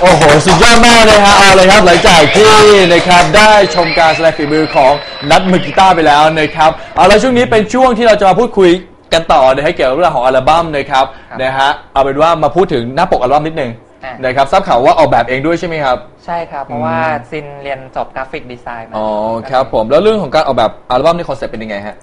โอ้โห สุดยอดมากเลยฮะเอาเลยครับหลังจากที่นะครับได้ชมการแสดงฝีมือของนัทมือกีตาร์ไปแล้วนะครับเอาแล้วช่วงนี้เป็นช่วงที่เราจะมาพูดคุยกันต่อนะฮะเกี่ยวกับเรื่องของอัลบั้มนะครับครับนะฮะเอาเป็นว่ามาพูดถึงหน้าปกอัลบั้มนิดนึงอะ นะครับทราบข่าวว่าออกแบบเองด้วยใช่ไหมครับ ใช่ครับ เพราะว่าซินเรียนจบกราฟิกดีไซน์มาอ๋อครับผมแล้วเรื่องของการออกแบบอัลบั้มนี่คอนเซ็ปต์เป็นยังไงฮะ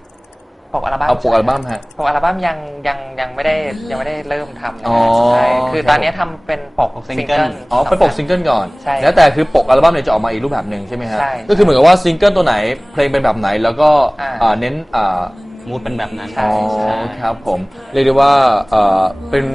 ปกอัลบั้มเอาปกอัลบั้มฮะปกอัลบั้มยังยังยังไม่ได้ยังไม่ได้เริ่มทำนะอ๋อใช่คือครับตอนนี้ทำเป็นปกซิซิงงเกิเกิลลอ๋อเป็นปกซิงเกิลก่อนใช่แล้วแต่คือปกอัลบั้มเนี่ยจะออกมาอีกรูปแบบหนึ่งใช่ไหมฮะใช่ก็คือเหมือนกับว่าซิงเกิลตัวไหนเพลงเป็นแบบไหนแล้วก็อ่าอ่าเน้นอ่ามูดเป็นแบบนั้นใช่อ๋อใช่ครับผมเรียกได้ว่าเอ่อเป็น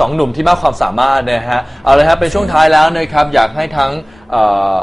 สองหนุ่มที่มากความสามารถนะฮะเอาเลยครับเป็นช่วงท้ายแล้วนะครับอยากให้ทั้งเอ่อ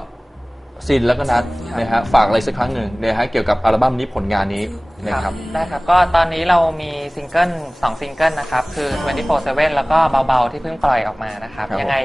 ซินแล้วก็นัทนะฮะฝากอะไรสักครั้งหนึ่งนะฮะเกี่ยวกับอัลบั้มนี้ผลงานนี้นะครับได้ครับ ก็ตอนนี้เรามีซิงเกิล2ซิงเกิลนะครับ คือ 24/7 แล้วก็เบาๆ ที่เพิ่งปล่อยออกมานะครับครับ ยังไง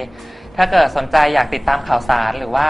ถ้าเกิดสนใจอยากติดตามข่าวสารหรือว่า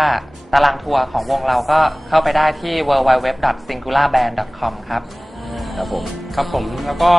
ตารางทัวร์ของวงเราก็เข้าไปได้ที่ www.singularBand.com ครับครับผมครับผมแล้วก็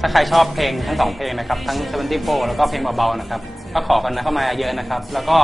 ถ้าใครชอบเพลงทั้งสองเพลงนะครับ ทั้ง 74 แล้วก็เพลงเบาๆนะครับ ก็ขอกันนะเข้ามาเยอะนะครับ แล้วก็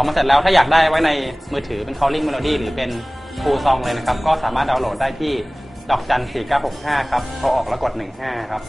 ขอมาเสร็จแล้วถ้าอยากได้ไว้ในมือถือเป็น calling melody หรือเป็น full song เลยนะครับ ก็สามารถดาวน์โหลดได้ที่ดอกจัน4965 ครับโทรออกแล้วกด 15 ครับ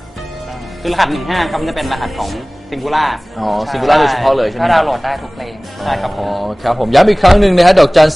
คือรหัส 15ครับจะเป็นรหัสของ singular อ๋อซิงคูล่าโดยเฉพาะเลยใช่ไหมก็คดารัวบน์โหลดได้ทุกเพลงใช่ครับผมอ๋อครับผมย้ำอีกครั้งหนึ่งนะฮะดอกจัน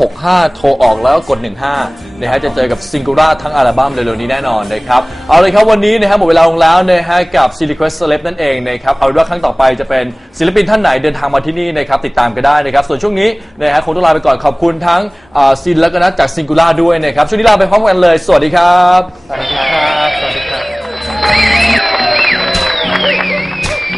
4965 โทรออกแล้วกด 15นะฮะจะเจอกับซิงคูล่าทั้งอัลบั้มเร็วๆนี้แน่นอนนะครับ เอาเลยครับวันนี้นะฮะหมดเวลาลงแล้วนะฮะกับ s i l i q u e s t Celeb นั่นเองนะครับ เอาเป็นว่าครั้งต่อไปจะเป็นศิลปินท่านไหนเดินทางมาที่นี่นะครับ ติดตามกันได้นะครับ ส่วนช่วงนี้นะฮะคงต้องลาไปก่อนขอบคุณทั้งอ่าซินและก็นัทจากซิงคูล่าด้วยนะครับช่วงนี้ลาไปพร้อมกันเลย สวัสดีครับ สวัสดีครับ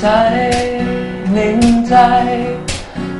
ใจหนึ่งใจ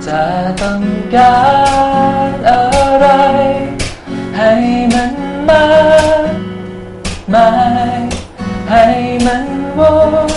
จะต้องการอะไร ให้มันมากมายให้มันวุ่น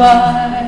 วาย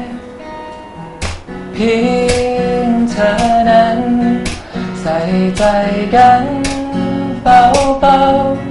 เพียงเธอนั้น ใส่ใจกันเบา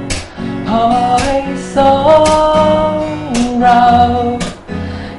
ๆพอให้สองเรา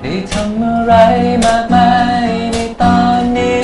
ได้ทำอะไรมากมายในตอนนี้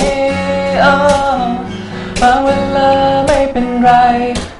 บางเวลาไม่เป็นไร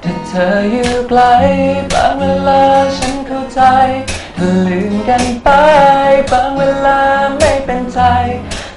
ถ้าเธออยู่ไกล บางเวลาฉันเข้าใจถ้าลืมกันไป บางเวลาไม่เป็นใจ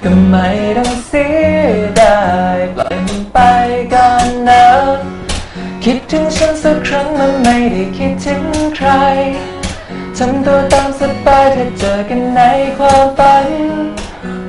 ก็ไม่ต้องเสียดายปล่อยมันไปก่อนนะ คิดถึงฉันสักครั้งมันไม่ได้คิดถึงใคร ฉันตัวตามสบายถ้าเจอกันในความฝัน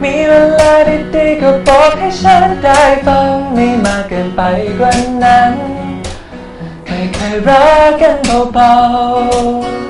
มีเวลาดีๆก็บอกให้ฉันได้ฟังไม่มากเกินไปกว่านั้น ใครๆรักกันเบาๆ